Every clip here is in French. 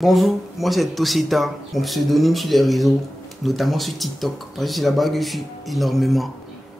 Bonjour, moi c'est Toseta, mon pseudonyme sur les réseaux, notamment sur TikTok, parce que c'est là-bas que je suis énormément.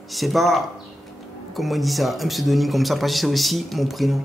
C'est pas, comment on dit ça, un pseudonyme comme ça, parce que c'est aussi mon prénom.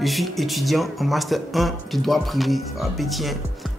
Je suis étudiant en Master 1 de droit privé à Pétien,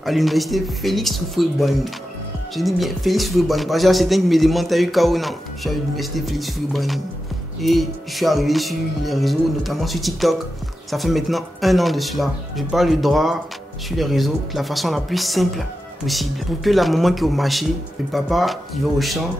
à l'université Félix Houphouët-Boigny. Je dis bien Félix Houphouët-Boigny, parce que certains qui me demandent, t'as eu KO Non, je suis à l'université Félix Houphouët-Boigny. Et je suis arrivé sur les réseaux, notamment sur TikTok. Ça fait maintenant un an de cela. Je parle du droit sur les réseaux de la façon la plus simple possible. Pour que la maman qui est au marché, le papa qui va au champ,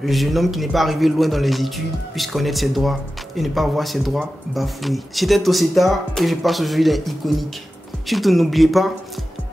le jeune homme qui n'est pas arrivé loin dans les études puisse connaître ses droits et ne pas voir ses droits bafoués. C'était Toseta et je passe aujourd'hui dans iconique. Surtout n'oubliez pas,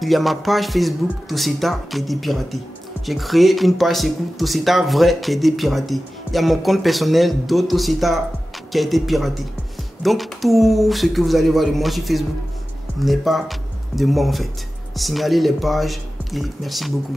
il y a ma page Facebook Toseta qui a été piratée. J'ai créé une page c'est Toseta vrai qui a été piratée. Il y a mon compte personnel d'Otoseta qui a été piraté. Donc tout ce que vous allez voir de moi sur Facebook n'est pas de moi en fait. Signalez les pages et merci beaucoup.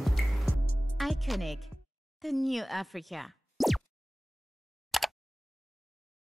Iconic, new Africa.